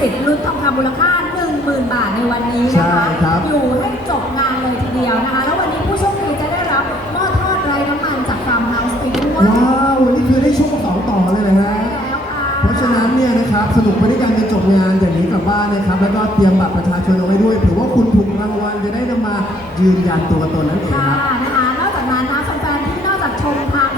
สิทธิ์ลุ้นทองคำมูลค่า 10,000 บาทในวันนี้นะคะใช่ครับ อยู่ให้จบงานเลยทีเดียวนะคะ แล้ววันนี้ผู้โชคดีจะได้รับหม้อทอดไร้น้ำมันจากฟาร์มเฮาส์ไปด้วยว้าววันนี้คือได้โชคสองต่อเลยนะฮะ แล้วค่ะเพราะฉะนั้นเนี่ยนะครับสนุกไปด้วยกันจนจบงานอย่างนี้กลับบ้านนะครับ แล้วก็เตรียมบัตรประชาชนเอาไว้ด้วยถือว่าคุณถูกรางวัลจะได้นำมายืนยันตัวตนนั่นเองค่ะครับ นะคะนอกจากนั้นนะแฟนๆที่นอกจากชมทาง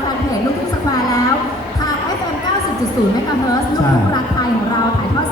แฟนเพจลูกทุ่งสแควร์แล้ว ทาง FM 90.0 MHz ลูกทุ่งรักไทยของเราถ่ายทอดเสียงอยู่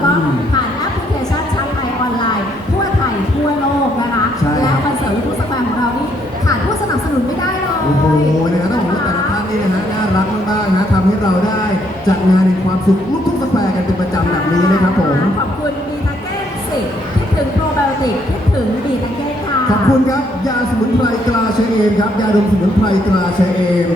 แล้วก็อืมผ่านแอปพลิเคชันชัดไทยออนไลน์ ทั่วไทยทั่วโลกนะคะ ใช่ และคอนเสิร์ตลูกทุ่งสแควร์ของเรานี่ขาดผู้สนับสนุนไม่ได้เลย โอ้โหนะครับต้องบอกว่าแต่ละท่านนี่นะฮะน่ารักมากๆนะทำให้เราได้จัดงานในความสุขลูกทุ่งสแควร์กันเป็นประจำแบบนี้นะครับผม ขอบคุณบีทาเก้นสิคิดถึงโปรไบโอติกคิดถึงบีทาเก้นค่ะ ขอบคุณครับ ยาสมุนไพรตราชะเอมครับ ยาดมสมุนไพรตราชะเอม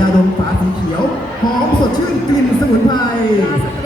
ยาดมฝาสีเขียว หอมสดชื่นกลิ่นสมุนไพร ยาสตรีเบล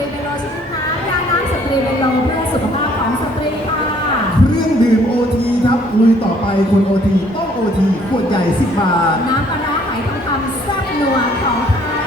คนโอทีต้องโอทีขวดใหญ่10บาท น้ำปลาร้าไหทองคำแซ่บนัวของแท้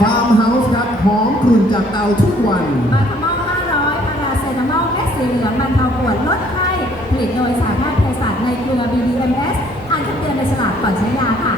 ฟาร์มเฮาส์ครับหอมกลุ่นจากเตาทุกวัน มาทามอล500พาราเซตามอลเม็ดสีเหลืองบรรเทาปวดลดไข้ผลิตโดยสายแพทย์เภสัชในเครือ BDMS อ่านคำเตือนในฉลากก่อนใช้ยาค่ะ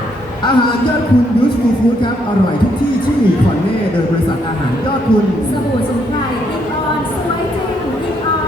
อาหารยอดคุณยูสฟูฟู้ดครับ อร่อยทุกที่ที่มีคอนเน่โดยบริษัทอาหารยอดคุณ สบู่สมุนไพรอิงออนสวยจริงอิงออ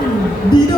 น ดีโดอะ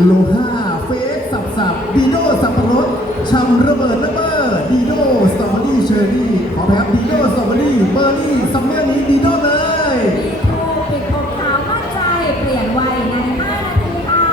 โลฮาเฟสสับสับดีโดสับปะรดชำระเบิดระเบ้อดีโดสตรอเบอรี่เชอร์รี่ขอไปครับดีโดสตรอเบอรี่เบอร์รี่ซัมเมอร์นี้ดีโดเลยมีทูปิดผมขาวมั่นใจเปลี่ยนวัยใน5นาทีค่ะ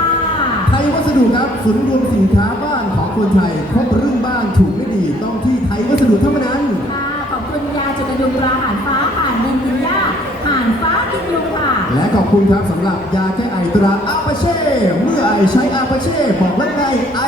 ไทยวัสดุครับศูนย์รวมสินค้าบ้านของคนไทยครบเรื่องบ้านถูกไม่ดีต้องที่ไทยวัสดุเท่านั้นค่ะขอบคุณยาจุดกระยุงตราหานฟ้าห่านดินกินหญ้าห่านฟ้ากินยุงค่ะ และขอบคุณครับสำหรับยาแก้ไอตราอาปาเช่ เมื่อไอใช้อาปาเช่ บอกแล้วไงไอ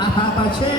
อาปาเช่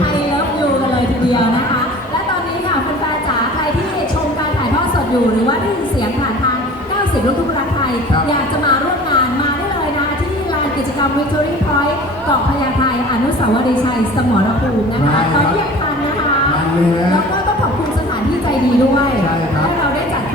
ไทยเลิฟยูกันเลยทีเดียวนะคะ และตอนนี้ค่ะแฟนๆจ๋าใครที่ชมการถ่ายทอดสดอยู่หรือว่าได้ยินเสียงผ่านทาง 90 ลูกทุ่งรักไทย ครับ อยากจะมาร่วมงานมาได้เลยนะ ที่ลานกิจกรรม Victory Point เกาะพญาไทอนุสาวรีย์ชัยสมรภูมินะคะตอ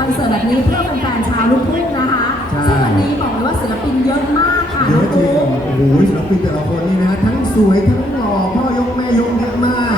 อนเสิร์ตแบบนี้เพื่อแฟนๆชาวลูกทุ่งนะคะใช่ ซึ่งวันนี้บอกเลยว่าศิลปินเยอะมากค่ะเยน้ออะงจริงปุ๊กโอ้โหศิลปินแต่ละคนนี่นะ ทั้งสวยทั้งหล่อพ่อยกแม่ยกเยอะมาก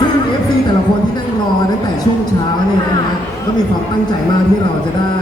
ซึ่ง FC แต่ละคนที่นั่งรอตั้งแต่ช่วงเช้าเนี่ยนะฮะก็มีความตั้งใจมากที่เราจะได้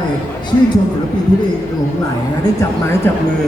ชื่นชมศิลปินที่ตัวเองหลงไหลนะได้จับไม้จับมือ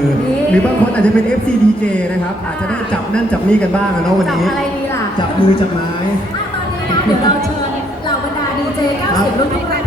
หรือบางคนอาจจะเป็น FC DJ นะครับ อาจจะได้จับนั่นจับนี่กันบ้างอะเนาะวันจับนี้ อะไรดีล่ะจับมือจับไม้ อะตอนนี้นะเดี๋ยวเราเชิญเหล่าบรรดาดีเจ90รุ่นทุกราย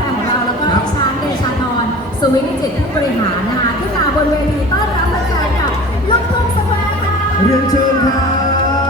การของเราแล้วก็ครับช้างเดชานนท์สุวิทย์จิตผู้บริหารนะคะขึ้นมาบนเวทีต้อนรับแฟนๆกับลูกทุ่งสแควร์ค่ะเรียนเชิญครั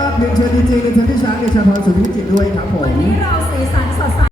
บเรียนเชิญดีเจเรียนเชิญที่ช้างเดชาพรสุวิจิตรด้วยครับผม วันนี้เราสีสันสดใส